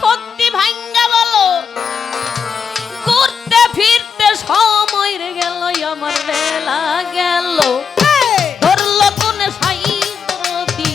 শক্তি ভাঙ্গা বলো। ঘুরতে ফিরতে সময় রে গেল আমার বেলা গেল। ধরল কোনে সাই দরদি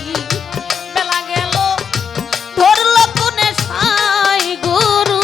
বেলা গেল। ধরল কোনে সাই গুরু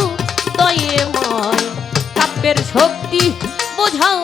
দয়ে ময় কাব্যের শক্তি বোঝাও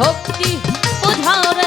কাব্যের শক্তি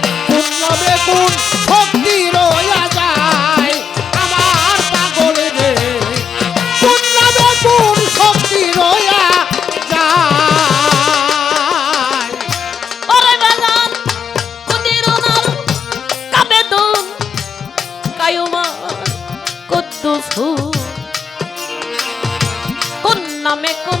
me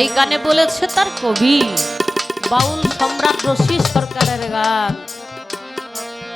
এই গানে বলেছে তার কবি। বাউল সম্রাট রশি সরকারের গান।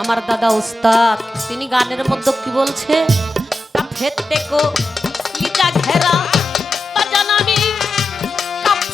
আমার দাদা উস্তাদ, তিনি গানের মধ্যে কি বলছে? ঘেরা জানা আমি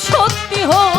সত্যি হোক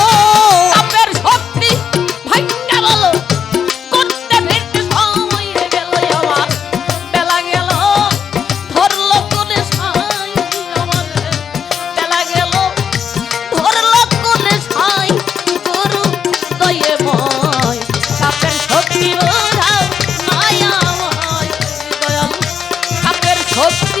ভক্তি